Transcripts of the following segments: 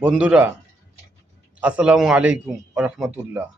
বন্ধুরা, আসসালামু আলাইকুম রহমতুল্লাহ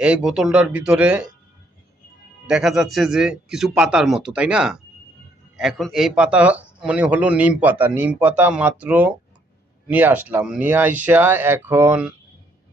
এই বোতলটার ভিতরে দেখা যাচ্ছে যে কিছু পাতার মতো, তাই না? এখন এই পাতা মানে হলো নিম পাতা। নিম পাতা মাত্র নিয়ে আসলাম। নিয়ে আইসা এখন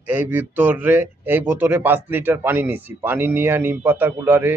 এই ভিতরে, এই বোতলে পাঁচ লিটার পানি নিছি পানি নিয়ে নিম পাতাগুলারে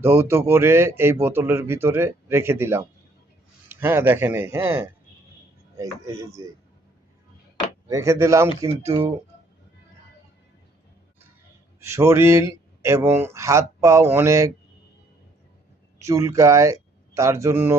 ধৌত করে এই বোতলের ভিতরে রেখে দিলাম। হ্যাঁ দেখেন এই হ্যাঁ। এই এই যে রেখে দিলাম, কিন্তু শরীর এবং হাত পা অনেক চুলকায়, তার জন্য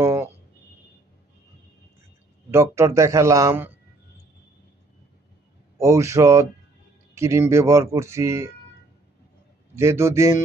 ডক্টর দেখালাম, ঔষধ, ক্রিম ব্যবহার করছি। যে দুদিন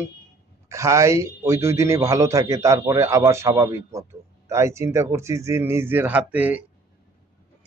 খাই, ওই দুই দিনই ভালো থাকে, তারপরে আবার স্বাভাবিক মতো। তাই চিন্তা করছি যে নিজের হাতে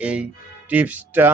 এই টিপসটা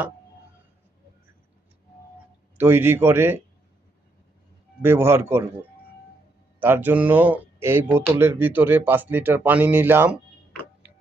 তৈরি করে ব্যবহার করব। তার জন্য এই বোতলের ভিতরে পাঁচ লিটার পানি নিলাম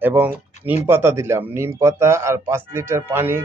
এবং নিম পাতা দিলাম। নিম পাতা আর পাঁচ লিটার পানি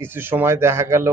কিছু সময় দেখা গেল,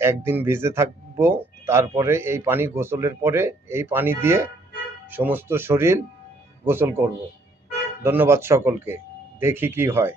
একদিন ভিজে থাকব, তারপরে এই পানি গোসলের পরে এই পানি দিয়ে সমস্ত শরীর গোসল করব। ধন্যবাদ সকলকে। দেখি কি হয়।